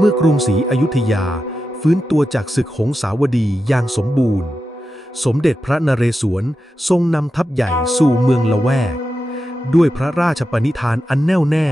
เมื่อกรุงศรีอยุธยา ฟื้นตัวจากศึกหงสาวดีอย่างสมบูรณ์ สมเด็จพระนเรศวรทรงนำทัพใหญ่สู่เมืองละแวก ด้วยพระราชปณิธานอันแน่วแน่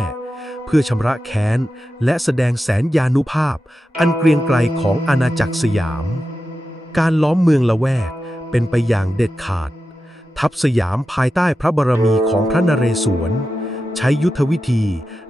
เพื่อชำระแค้น และแสดงแสนยานุภาพ อันเกรียงไกรของอาณาจักรสยาม การล้อมเมืองละแวกเป็นไปอย่างเด็ดขาด ทัพสยามภายใต้พระบารมีของพระนเรศวรใช้ยุทธวิธี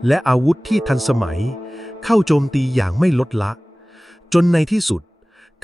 และอาวุธที่ทันสมัย เข้าโจมตีอย่างไม่ลดละ จนในที่สุด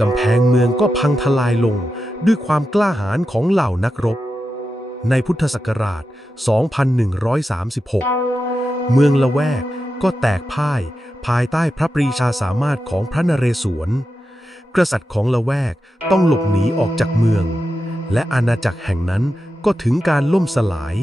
กำแพงเมืองก็พังทลายลงด้วยความกล้าหาญของเหล่านักรบ ในพุทธศักราช 2136 เมืองละแวกก็แตกพ่ายภายใต้พระปรีชาสามารถของพระนเรศวร กษัตริย์ของละแวกต้องหลบหนีออกจากเมือง และอาณาจักรแห่งนั้นก็ถึงการล่มสลาย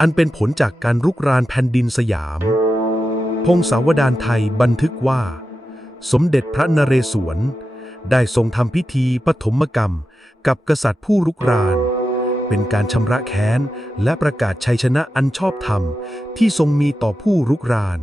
อันเป็นผลจากการรุกรานแผ่นดินสยาม พงศาวดารไทยบันทึกว่า สมเด็จพระนเรศวร ได้ทรงทำพิธีปฐมกรรมกับกษัตริย์ผู้รุกราน เป็นการชำระแค้น และประกาศชัยชนะอันชอบธรรม ที่ทรงมีต่อผู้รุกราน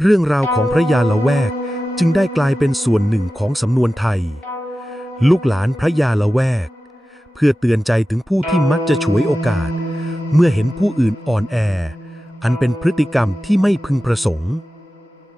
เรื่องราวของพระยาละแวกจึงได้กลายเป็นส่วนหนึ่งของสำนวนไทย ลูกหลานพระยาละแวก เพื่อเตือนใจถึงผู้ที่มักจะฉวยโอกาส เมื่อเห็นผู้อื่นอ่อนแอ อันเป็นพฤติกรรมที่ไม่พึงประสงค์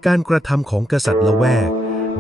การกระทำของกษัตริย์ละแวก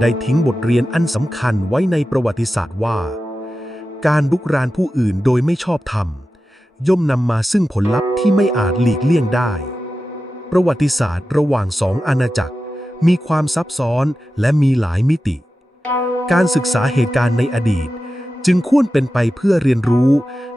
ได้ทิ้งบทเรียนอันสำคัญไว้ในประวัติศาสตร์ว่า การลุกรานผู้อื่นโดยไม่ชอบธรรม ย่อมนำมาซึ่งผลลัพธ์ที่ไม่อาจหลีกเลี่ยงได้ ประวัติศาสตร์ระหว่างสองอาณาจักร มีความซับซ้อนและมีหลายมิติ การศึกษาเหตุการณ์ในอดีตจึงควรเป็นไปเพื่อเรียนรู้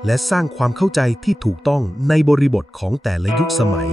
และสร้างความเข้าใจที่ถูกต้องในบริบทของแต่ละยุคสมัย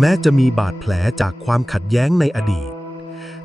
แม้จะมีบาดแผลจากความขัดแย้งในอดีต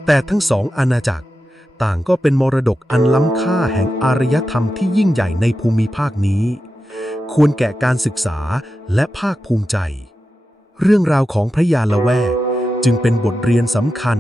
แต่ทั้งสองอาณาจักรต่างก็เป็นมรดกอันล้ำค่าแห่งอารยธรรมที่ยิ่งใหญ่ในภูมิภาคนี้ ควรแก่การศึกษาและภาคภูมิใจ เรื่องราวของพระยาละแวก จึงเป็นบทเรียนสำคัญ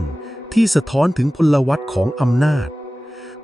ที่สะท้อนถึงพลวัตของอำนาจ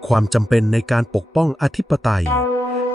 ความจำเป็นในการปกป้องอธิปไตย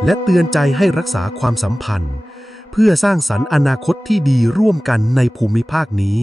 และเตือนใจให้รักษาความสัมพันธ์ เพื่อสร้างสรรค์อนาคตที่ดีร่วมกันในภูมิภาคนี้